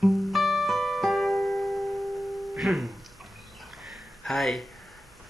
Hi,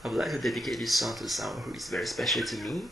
I would like to dedicate this song to someone who is very special to me.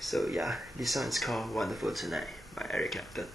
So yeah, this song is called Wonderful Tonight by Eric Clapton.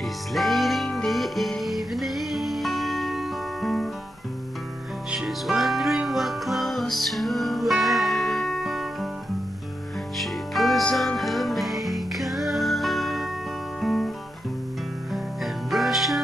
It's late in the evening.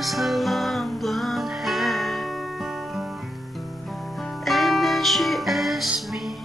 Brushes her long blonde hair. And then she asks me,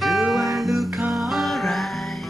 Do I look alright?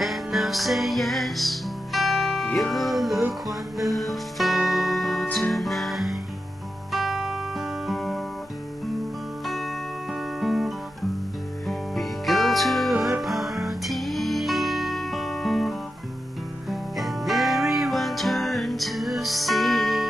And I'll say yes, you look wonderful tonight. See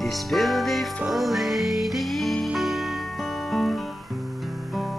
this beautiful lady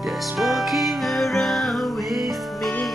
that's walking around with me.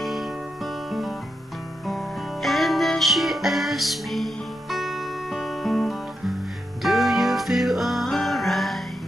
And then she asked me, Do you feel alright?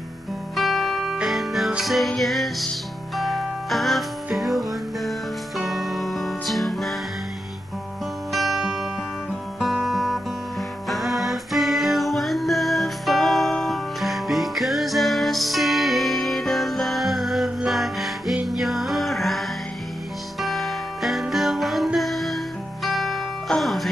And I'll say yes, I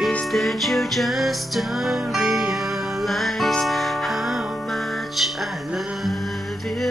is that you just don't realize how much I love you.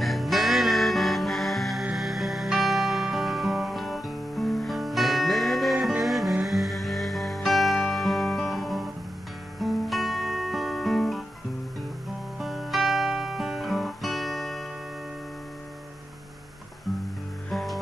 Na na na na na. Na na na na na.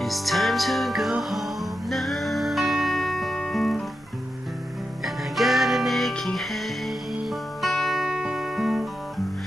It's time to go home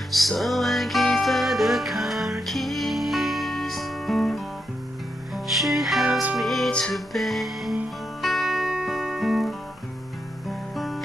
So I give her the car keys. She helps me to bed,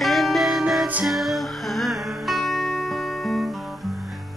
and then I tell her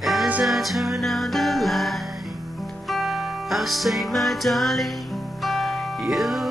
as I turn out the light. I'll say, my darling, you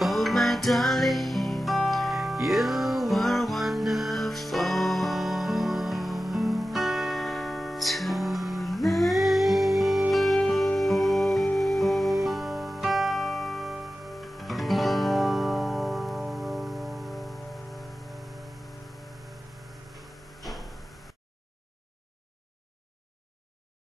Oh, my darling, you